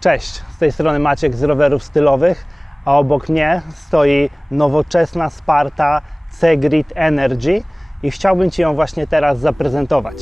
Cześć, z tej strony Maciek z rowerów stylowych, a obok mnie stoi nowoczesna Sparta C-Grid Energy i chciałbym Ci ją właśnie teraz zaprezentować.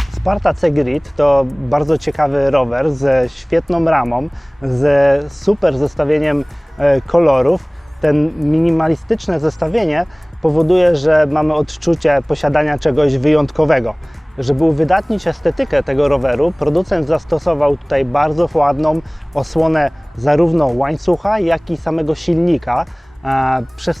Sparta C-Grid to bardzo ciekawy rower ze świetną ramą, z super zestawieniem e, kolorów. Ten minimalistyczne zestawienie powoduje, że mamy odczucie posiadania czegoś wyjątkowego. Żeby uwydatnić estetykę tego roweru, producent zastosował tutaj bardzo ładną osłonę zarówno łańcucha, jak i samego silnika, e, przez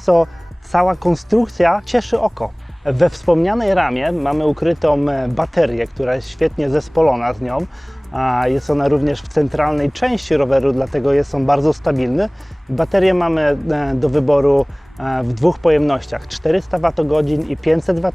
co cała konstrukcja cieszy oko. We wspomnianej ramie mamy ukrytą e, baterię, która jest świetnie zespolona z nią. Jest ona również w centralnej części roweru, dlatego jest on bardzo stabilny. Baterię mamy e, do wyboru e, w dwóch pojemnościach 400 Wh i 500 Wh,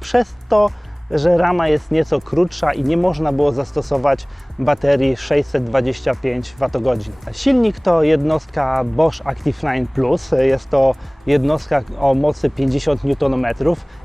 przez to, że rama jest nieco krótsza i nie można było zastosować baterii 625 Wh. Silnik to jednostka Bosch Activeline Plus. Jest to jednostka o mocy 50 Nm.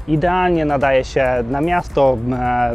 Idealnie nadaje się na miasto,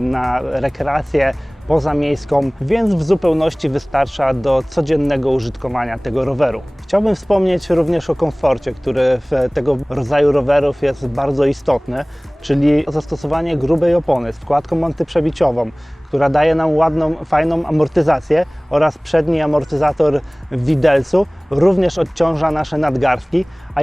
na rekreację pozamiejską, więc w zupełności wystarcza do codziennego użytkowania tego roweru. Chciałbym wspomnieć również o komforcie, który w tego rodzaju rowerów jest bardzo istotny, czyli zastosowanie grubej opony z wkładką antyprzebiciową, która daje nam ładną, fajną amortyzację oraz przedni amortyzator w widelcu również odciąża nasze nadgarstki, a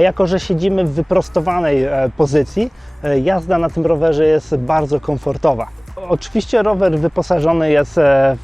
jako, że siedzimy w wyprostowanej e, pozycji, e, jazda na tym rowerze jest bardzo komfortowa. Oczywiście rower wyposażony jest e,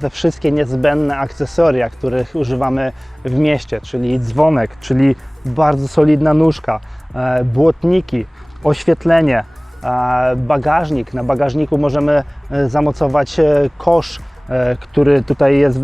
we wszystkie niezbędne akcesoria, których używamy w mieście, czyli dzwonek, czyli bardzo solidna nóżka, e, błotniki, oświetlenie, e, bagażnik. Na bagażniku możemy zamocować kosz, który tutaj jest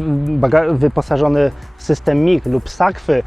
wyposażony w system MIG lub sakwy,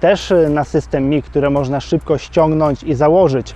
też na system MIG, które można szybko ściągnąć i założyć.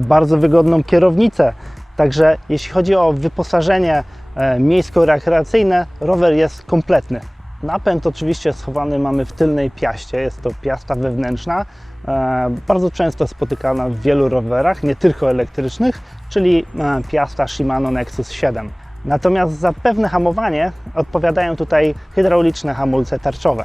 Bardzo wygodną kierownicę. Także jeśli chodzi o wyposażenie e, miejsko-rekreacyjne, rower jest kompletny. Napęd oczywiście schowany mamy w tylnej piaście, jest to piasta wewnętrzna, e, bardzo często spotykana w wielu rowerach, nie tylko elektrycznych, czyli e, piasta Shimano Nexus 7. Natomiast za pewne hamowanie odpowiadają tutaj hydrauliczne hamulce tarczowe.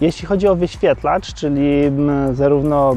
Jeśli chodzi o wyświetlacz, czyli zarówno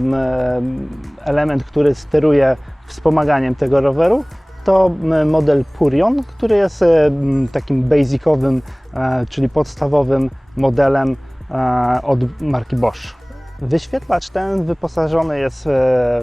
element, który steruje wspomaganiem tego roweru, to mm, model Purion, który jest e, takim basicowym, e, czyli podstawowym modelem e, od marki Bosch. Wyświetlacz ten wyposażony jest e,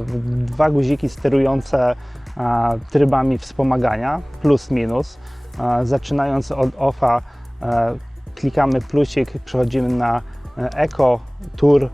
w dwa guziki sterujące e, trybami wspomagania plus minus. E, Zaczynając od offa e, klikamy plusik, przechodzimy na e, Eco, Tour,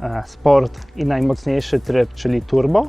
e, Sport i najmocniejszy tryb, czyli Turbo.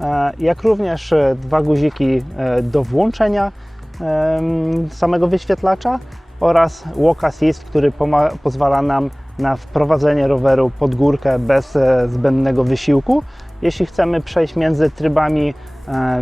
E, Jak również e, dwa guziki e, do włączenia samego wyświetlacza oraz Walk Assist, który pozwala nam na wprowadzenie roweru pod górkę bez zbędnego wysiłku. Jeśli chcemy przejść między trybami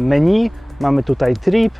menu, mamy tutaj trip,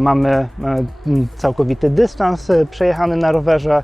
mamy całkowity dystans przejechany na rowerze,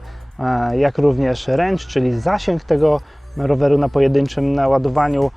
jak również range, czyli zasięg tego roweru na pojedynczym naładowaniu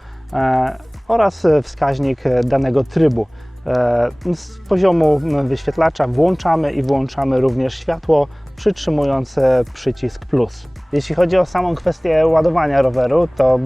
oraz e, wskaźnik e, danego trybu. E, Z poziomu wyświetlacza włączamy i wyłączamy również światło, przytrzymując przycisk plus. Jeśli chodzi o samą kwestię ładowania roweru, to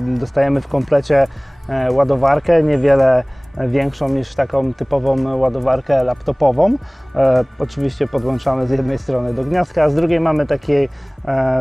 dostajemy w komplecie ładowarkę, niewiele większą niż taką typową ładowarkę laptopową. Oczywiście podłączamy z jednej strony do gniazdka, a z drugiej mamy takie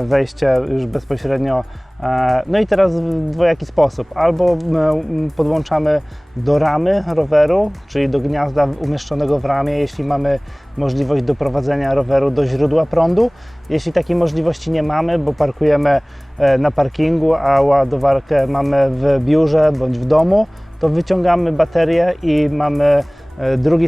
wejście już bezpośrednio. E, no i teraz w dwojaki sposób. Albo m, podłączamy do ramy roweru, czyli do gniazda umieszczonego w ramie, jeśli mamy możliwość doprowadzenia roweru do źródła prądu. Jeśli takiej możliwości nie mamy, bo parkujemy e, na parkingu, a ładowarkę mamy w biurze bądź w domu, to wyciągamy baterię i mamy e, drugi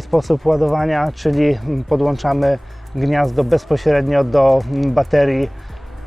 sposób ładowania, czyli podłączamy gniazdo bezpośrednio do baterii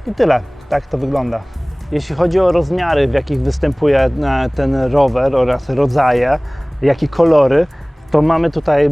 i tyle. Tak to wygląda. Jeśli chodzi o rozmiary, w jakich występuje e, ten rower oraz rodzaje, jak i kolory, to mamy tutaj e,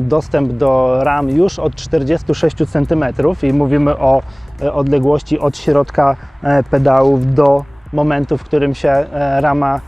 dostęp do ram już od 46 cm i mówimy o e, odległości od środka pedałów do momentu, w którym się rama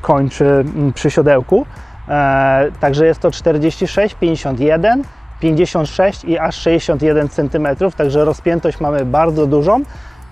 kończy przy siodełku. Także jest to 46, 51, 56 i aż 61 cm, także rozpiętość mamy bardzo dużą.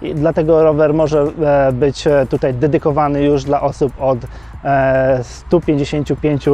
I dlatego rower może e, być e, tutaj dedykowany już dla osób od e, 155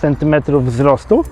cm wzrostu.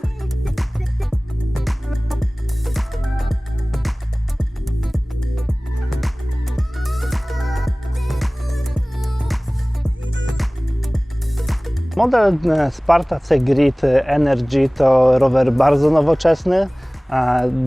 Model e, Sparta C Grid Energy to rower bardzo nowoczesny, e,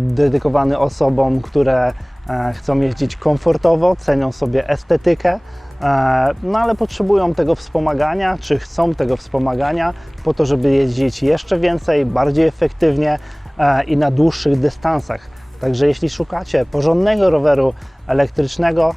dedykowany osobom, które e, chcą jeździć komfortowo, cenią sobie estetykę, e, no ale potrzebują tego wspomagania, czy chcą tego wspomagania po to, żeby jeździć jeszcze więcej, bardziej efektywnie e, i na dłuższych dystansach. Także jeśli szukacie porządnego roweru elektrycznego,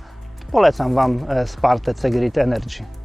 polecam Wam e, Spartę C Grid Energy.